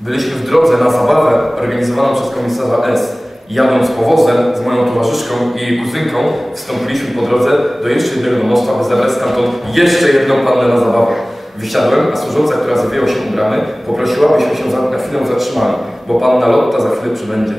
Byliśmy w drodze na zabawę organizowaną przez komisarza S. Jadąc powozem z moją towarzyszką i jej kuzynką, wstąpiliśmy po drodze do jeszcze jednego mostu, aby zabrać stamtąd jeszcze jedną pannę na zabawę. Wysiadłem, a służąca, która zawijała się u bramy, poprosiła, byśmy się za, na chwilę zatrzymali, bo panna Lotta za chwilę przybędzie.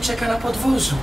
Pani czeka na podwórzu.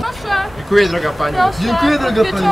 Proszę, Dziękuję droga pani. proszę. Dziękuję droga pani.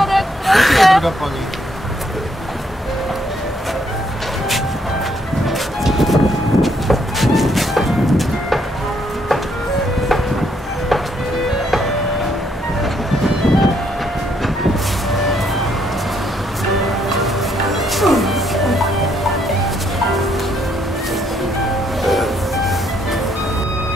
Dziękuję droga pani.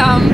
Witam.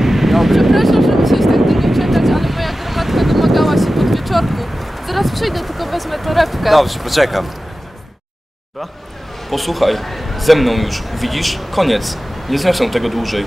Przepraszam, że musiałeś tak długo czekać, ale moja gromadka domagała się podwieczorku. Zaraz przyjdę, tylko wezmę torebkę. Dobrze, poczekam. Posłuchaj, ze mną już, widzisz? Koniec. Nie zniosę tego dłużej.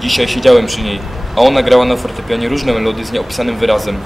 Dzisiaj siedziałem przy niej, a ona grała na fortepianie różne melodie z nieopisanym wyrazem.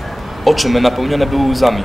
Oczy me napełnione były łzami.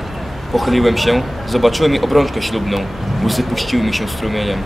Pochyliłem się, zobaczyłem jej obrączkę ślubną. Łzy puściły mi się strumieniem,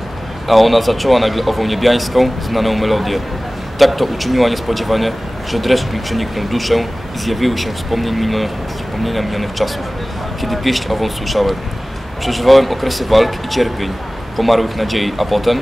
a ona zaczęła nagle ową niebiańską, znaną melodię. Tak to uczyniła niespodziewanie, że dreszcz mi przeniknął duszę i zjawiły się minionych, wspomnienia minionych czasów, kiedy pieśń ową słyszałem. Przeżywałem okresy walk i cierpień, pomarłych nadziei, a potem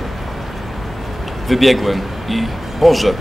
wybiegłem i Boże,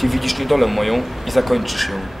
Ty widzisz niedolę moją i zakończysz ją.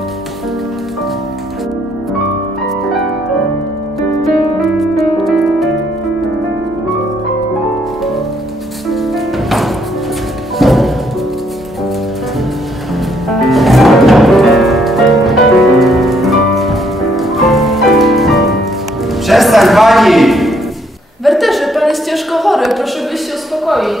Ciężko chory, proszę byś się uspokoić.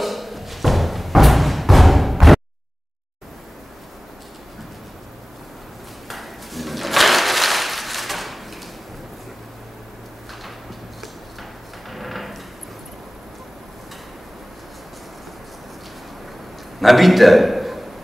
Nabite.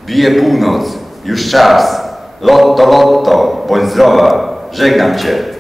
Bije północ. Już czas. Lotto, lotto. Bądź zdrowa. Żegnam cię.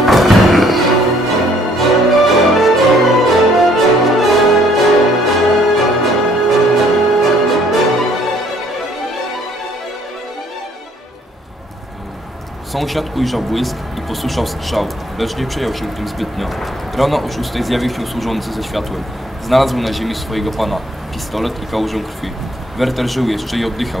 Sąsiad ujrzał błysk i posłyszał strzał, lecz nie przejął się tym zbytnio. Rano o szóstej zjawił się służący ze światłem. Znalazł na ziemi swojego pana, pistolet i kałużę krwi. Werter żył jeszcze i oddychał.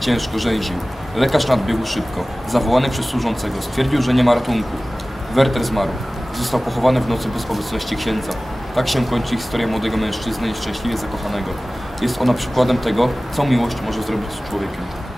Ciężko rzęził. Lekarz nadbiegł szybko. Zawołany przez służącego stwierdził, że nie ma ratunku. Werter zmarł. Został pochowany w nocy bez obecności księdza. Tak się kończy historia młodego mężczyzny nieszczęśliwie zakochanego. Jest ona przykładem tego, co miłość może zrobić z człowiekiem.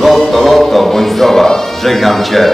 Lotto, lotto. Bądź zdrowa. Żegnam cię.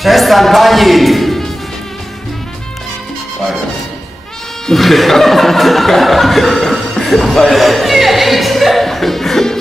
Przestań pani! Fajnie.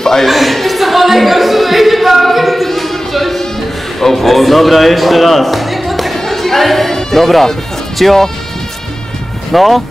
Fajnie. Wiesz co było najgorsze, że ja nie mam krytycznej twórczości. O Boże. Dobra, jeszcze raz. Nie, bo tak chodzi, ale... Dobra, cio. No.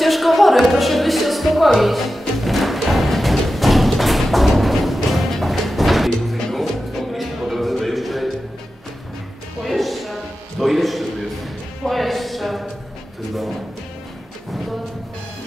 Ciężko chory, proszę byś się uspokoić.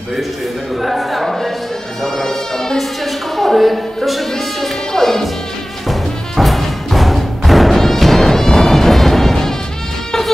do jeszcze jednego lekarza i tak, tak, zabrał stan. No jest ciężko chory. Proszę wyjść się uspokoić.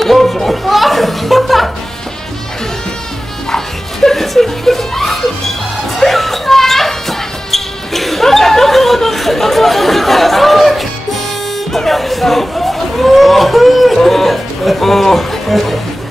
Dobrze. Dobra, to było dobrze, to było dobrze teraz. O, o, o,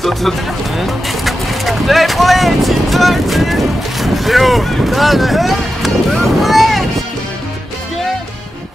co to? Hmm?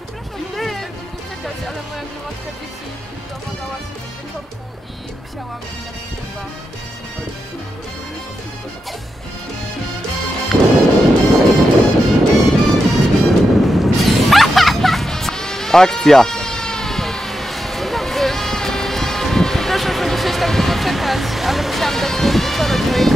Przepraszam, nie mogę długo czekać, ale moja gromadka dzieci domagała się do i musiałam im. Akcja.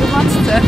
Gromadce.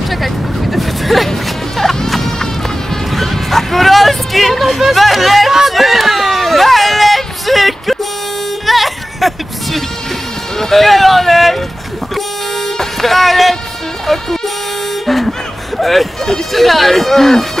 Poczekaj, tylko pójdę po torebkę. Góralski! Najlepszy! Najlepszy! Najlepszy! Zielonek! Najlepszy! O kur... Jeszcze raz.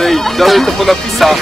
Ej, damy to po napisach.